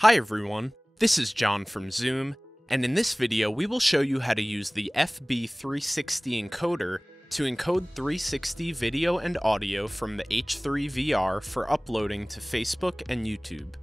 Hi everyone, this is John from Zoom, and in this video we will show you how to use the FB360 encoder to encode 360 video and audio from the H3VR for uploading to Facebook and YouTube.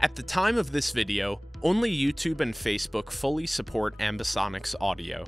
At the time of this video, only YouTube and Facebook fully support Ambisonics audio.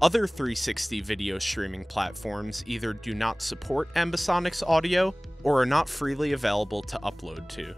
Other 360 video streaming platforms either do not support Ambisonics audio or are not freely available to upload to.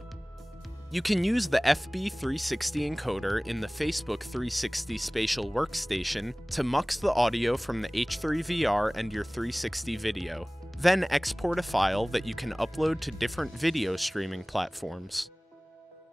You can use the FB360 encoder in the Facebook 360 Spatial Workstation to mux the audio from the H3VR and your 360 video, then export a file that you can upload to different video streaming platforms.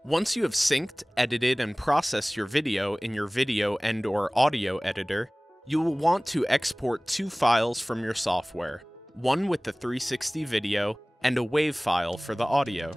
Once you have synced, edited, and processed your video in your video and or audio editor, you will want to export two files from your software, one with the 360 video and a WAV file for the audio.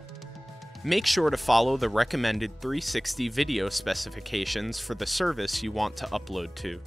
Make sure to follow the recommended 360 video specifications for the service you want to upload to.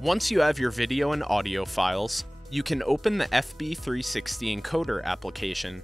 Once you have your video and audio files, you can open the FB360 encoder application.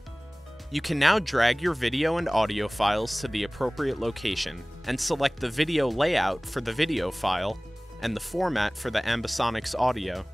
You can now drag your video and audio files to the appropriate location and select the video layout for the video file and the format for the Ambisonics audio.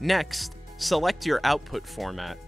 Next, select your output format.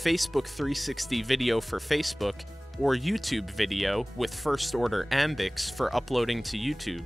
Facebook 360 video for Facebook, or YouTube video with first order Ambix for uploading to YouTube.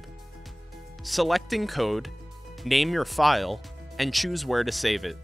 Selecting code, name your file, and choose where to save it.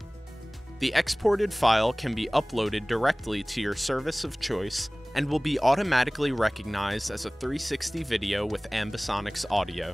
The exported file can be uploaded directly to your service of choice and will be automatically recognized as a 360 video with Ambisonics audio.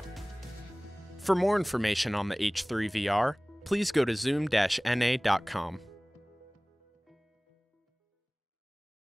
For more information on the H3VR, please go to zoom-na.com.